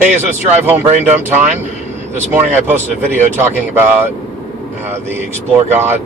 Hey, so it's Drive Home Brain Dump time. This morning I posted a video talking about uh, the Explore God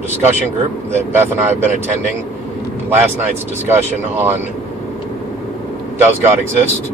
discussion group that Beth and I have been attending. Last night's discussion on Does God Exist?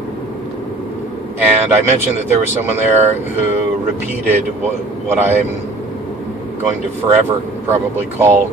And I mentioned that there was someone there who repeated what, what I'm going to forever probably call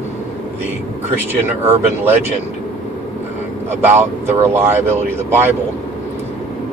the Christian urban legend uh, about the reliability of the Bible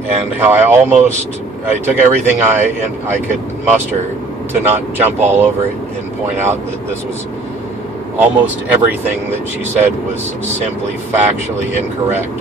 and how I almost I took everything I and I could muster to not jump all over it and point out that this was almost everything that she said was simply factually incorrect.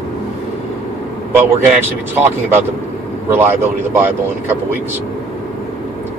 But we're going to actually be talking about the reliability of the Bible in a couple weeks.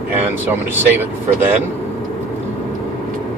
And so I'm going to save it for then.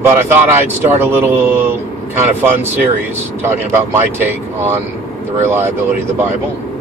But I thought I'd start a little kind of fun series talking about my take on the reliability of the Bible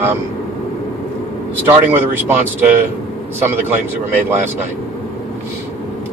um, starting with a response to some of the claims that were made last night.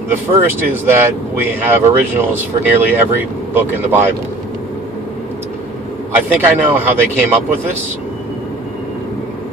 The first is that we have originals for nearly every book in the Bible. I think I know how they came up with this,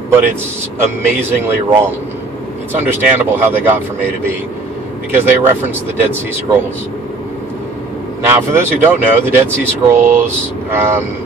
but it's amazingly wrong. It's understandable how they got from A to B because they reference the Dead Sea Scrolls. Now, for those who don't know, the Dead Sea Scrolls um,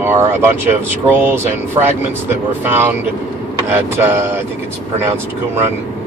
are a bunch of scrolls and fragments that were found at, uh, I think it's pronounced Qumran,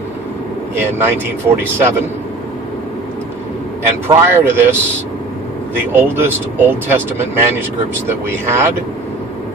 in 1947. And prior to this, the oldest Old Testament manuscripts that we had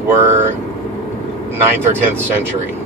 were 9th or 10th century.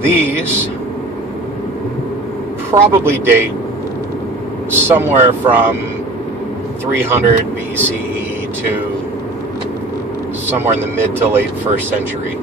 These probably date somewhere from 300 BCE to somewhere in the mid to late first century.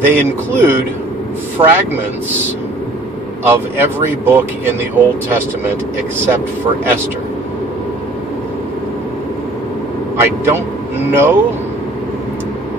They include fragments of every book in the Old Testament except for Esther. I don't know,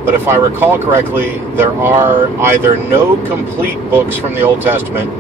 but if I recall correctly, there are either no complete books from the Old Testament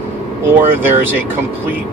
or there's a complete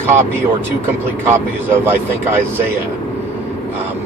copy or two complete copies of, I think, Isaiah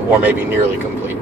or maybe nearly complete.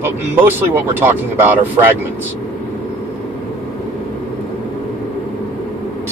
But mostly what we're talking about are fragments.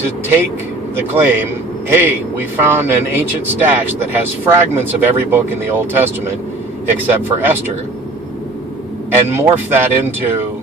To take the claim, hey, we found an ancient stash that has fragments of every book in the Old Testament except for Esther, and morph that into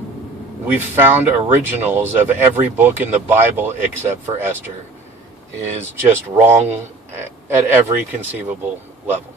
we've found originals of every book in the Bible except for Esther is just wrong at every conceivable level.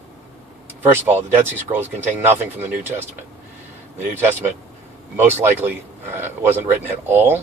First of all, the Dead Sea Scrolls contain nothing from the New Testament. The New Testament most likely uh, wasn't written at all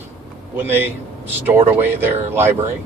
when they stored away their library.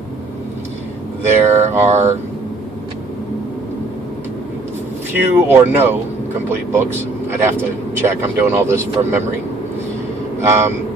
There are few or no complete books. I'd have to check. I'm doing all this from memory. Um,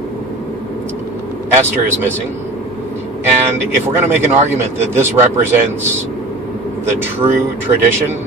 Esther is missing. And if we're going to make an argument that this represents the true tradition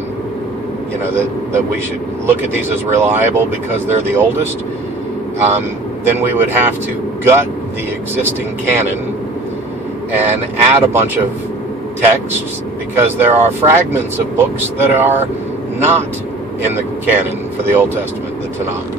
you know that that we should look at these as reliable because they're the oldest, um, then we would have to gut the existing canon and add a bunch of texts because there are fragments of books that are not in the canon for the Old Testament, the Tanakh.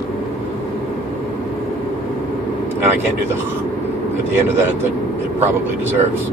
And I can't do the at the end of that that it probably deserves.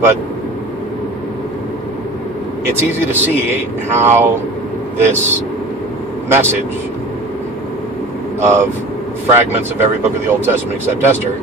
But it's easy to see how this message of fragments of every book of the Old Testament except Esther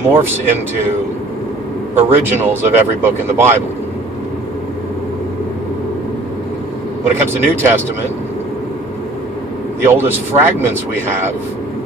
morphs into originals of every book in the Bible. When it comes to New Testament, the oldest fragments we have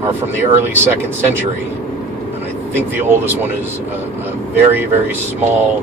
are from the early second century. And I think the oldest one is a, a very, very small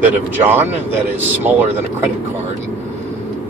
bit of John that is smaller than a credit card,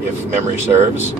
if memory serves.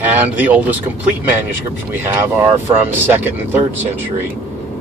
And the oldest complete manuscripts we have are from second and third century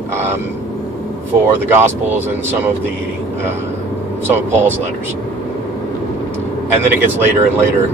um, for the Gospels and some of the uh, some of Paul's letters. And then it gets later and later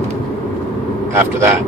after that.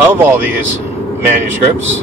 Of all these manuscripts,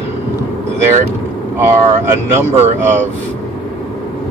there are a number of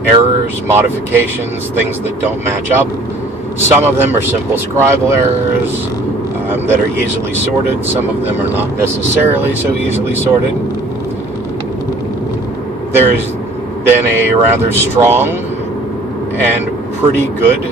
errors, modifications, things that don't match up. Some of them are simple scribal errors. Um, that are easily sorted, some of them are not necessarily so easily sorted. There's been a rather strong and pretty good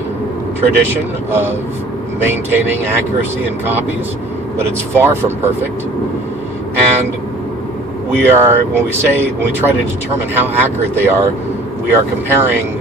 tradition of maintaining accuracy in copies, but it's far from perfect. And we are, when we say, when we try to determine how accurate they are, we are comparing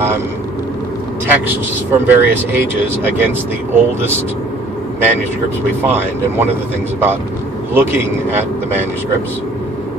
um, texts from various ages against the oldest manuscripts we find. And one of the things about looking at the manuscripts,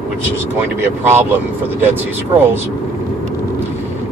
which is going to be a problem for the Dead Sea Scrolls,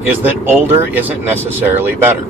is that older isn't necessarily better.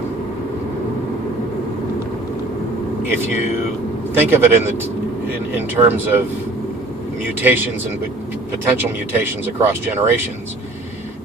If you think of it in the in, in terms of mutations and potential mutations across generations,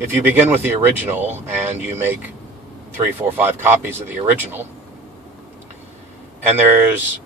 if you begin with the original and you make three, four, five copies of the original, and there's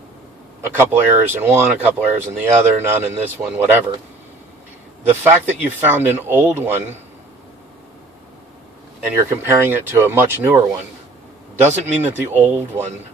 a couple errors in one, a couple errors in the other, none in this one, whatever. The fact that you found an old one and you're comparing it to a much newer one doesn't mean that the old one,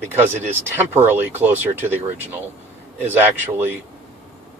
because it is temporally closer to the original, is actually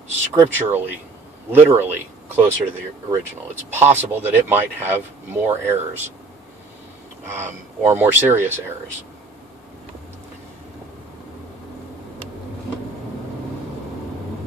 scripturally, literally closer to the original. It's possible that it might have more errors um, or more serious errors.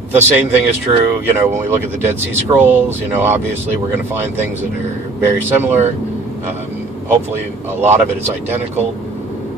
the same thing is true, you know, when we look at the Dead Sea Scrolls, you know, obviously we're going to find things that are very similar. Um, hopefully, a lot of it is identical.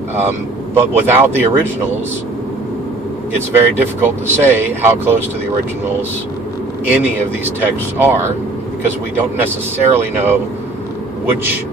Um, but without the originals, it's very difficult to say how close to the originals any of these texts are because we don't necessarily know which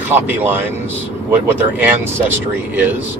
copy lines, what, what their ancestry is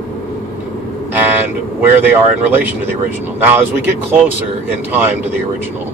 and where they are in relation to the original. Now, as we get closer in time to the original,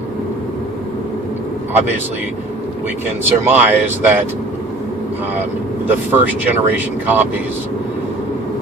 obviously we can surmise that um, the first generation copies,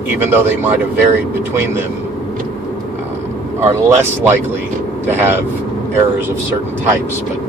even though they might have varied between them, uh, are less likely to have errors of certain types. But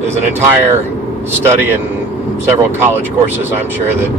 there's an entire study and several college courses, I'm sure, that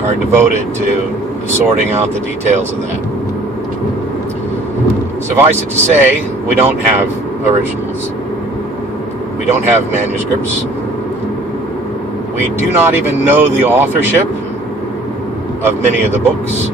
are devoted to sorting out the details of that. Suffice it to say, we don't have originals. We don't have manuscripts. We do not even know the authorship of many of the books.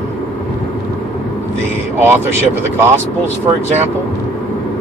The authorship of the Gospels, for example,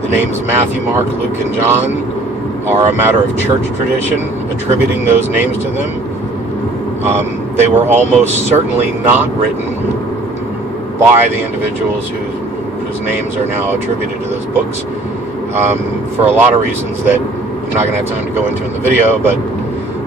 the names Matthew, Mark, Luke, and John are a matter of church tradition, attributing those names to them. Um, they were almost certainly not written by the individuals who whose names are now attributed to those books um, for a lot of reasons that I'm not going to have time to go into in the video, but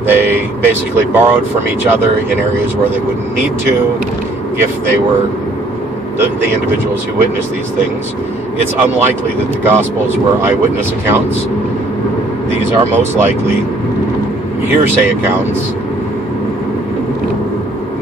they basically borrowed from each other in areas where they wouldn't need to if they were the, the individuals who witnessed these things. It's unlikely that the Gospels were eyewitness accounts. These are most likely hearsay accounts,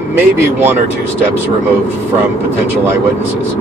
maybe one or two steps removed from potential eyewitnesses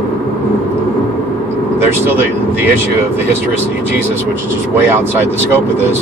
there's still the, the issue of the historicity of Jesus, which is just way outside the scope of this.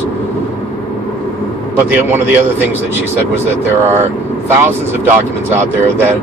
But the, one of the other things that she said was that there are thousands of documents out there that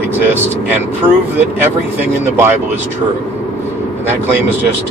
exist and prove that everything in the Bible is true. And that claim is just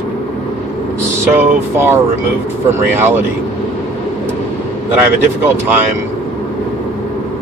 so far removed from reality that I have a difficult time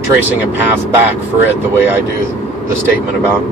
tracing a path back for it the way I do the statement about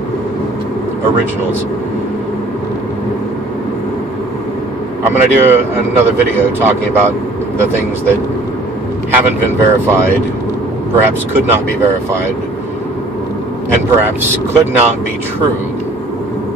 originals. I'm going to do another video talking about the things that haven't been verified, perhaps could not be verified, and perhaps could not be true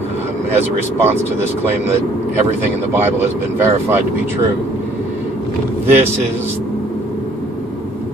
um, as a response to this claim that everything in the Bible has been verified to be true. This is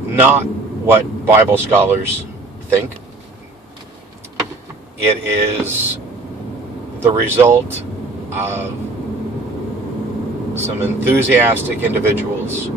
not what Bible scholars think. It is the result of some enthusiastic individuals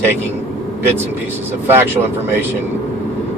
taking bits and pieces of factual information,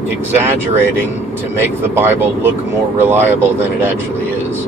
exaggerating to make the Bible look more reliable than it actually is.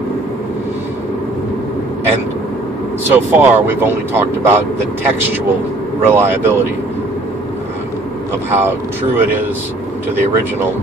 And so far, we've only talked about the textual reliability uh, of how true it is to the original,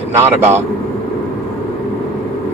and not about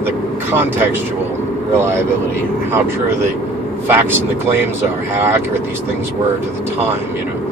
the contextual reliability, how true the facts and the claims are, how accurate these things were to the time. You know,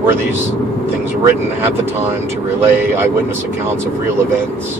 were these things written at the time to relay eyewitness accounts of real events?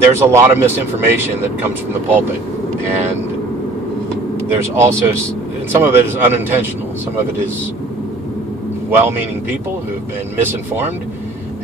There's a lot of misinformation that comes from the pulpit, and there's also, and some of it is unintentional, some of it is well meaning people who've been misinformed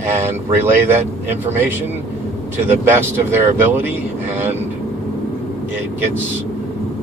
and relay that information to the best of their ability, and it gets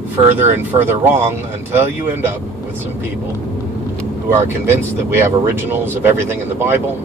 further and further wrong until you end up with some people who are convinced that we have originals of everything in the Bible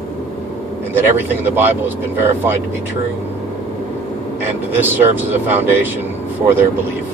and that everything in the Bible has been verified to be true, and this serves as a foundation for their belief.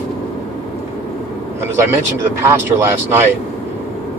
And as I mentioned to the pastor last night,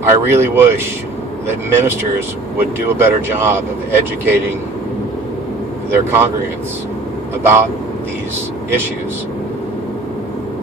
I really wish that ministers would do a better job of educating their congregants about these issues.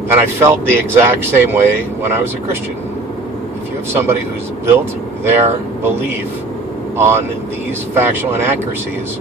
And I felt the exact same way when I was a Christian. If you have somebody who's built their belief on these factual inaccuracies,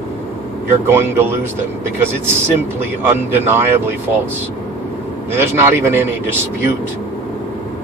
you're going to lose them because it's simply undeniably false. And there's not even any dispute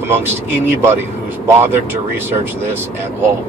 amongst anybody who's bothered to research this at all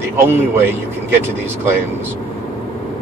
the only way you can get to these claims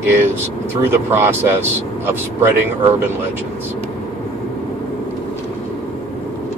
is through the process of spreading urban legends.